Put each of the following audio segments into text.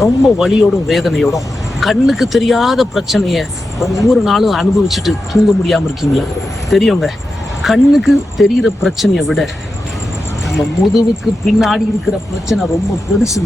ரொம்ப வலியோடும் வேதனையோடும் கண்ணுக்கு தெரியாத பிரச்சனைய ஒவ்வொரு நாளும் அனுபவிச்சுட்டு தூங்க முடியாம இருக்கீங்களா? தெரியுங்க. கண்ணுக்கு தெரியிற பிரச்சனையை விட நம்ம முதுகுக்கு பின்னாடி இருக்கிற பிரச்சனை ரொம்ப பெருசு.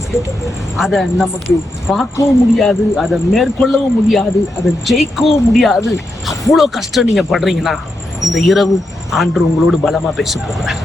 அதை நமக்கு பார்க்கவும் முடியாது அதை மேற்கொள்ளவும் முடியாது அதை ஜெயிக்கவும் முடியாது. அவ்வளோ கஷ்டம் நீங்க படுறீங்கன்னா இந்த இரவு ஆண்டு உங்களோடு பலமா பேச போகிறார்.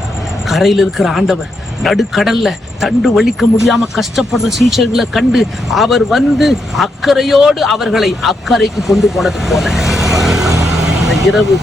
கரையில் இருக்கிற ஆண்டவர் நடுக்கடல்ல தண்டு வலிக்க முடியாம கஷ்டப்படுற சீச்சர்களை கண்டு அவர் வந்து அக்கறையோடு அவர்களை அக்கறைக்கு கொண்டு போனது போல. இரவு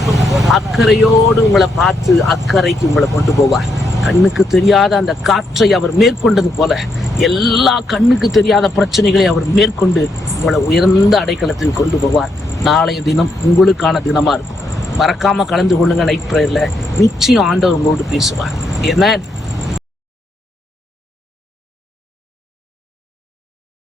அக்கறையோடு உங்களை பார்த்து அக்கறைக்கு உங்களை கொண்டு போவார். கண்ணுக்கு தெரியாத அந்த காற்றை அவர் மேற்கொண்டது போல எல்லா கண்ணுக்கு தெரியாத பிரச்சனைகளை அவர் மேற்கொண்டு உங்களை உயர்ந்த அடைக்கலத்தில் கொண்டு போவார். நாளைய தினம் உங்களுக்கான தினமா இருக்கும். மறக்காம கலந்து கொள்ளுங்க நைட் ப்ரேயர்ல நிச்சயம் ஆண்டவர் உங்களோடு பேசுவார். ஏன்னா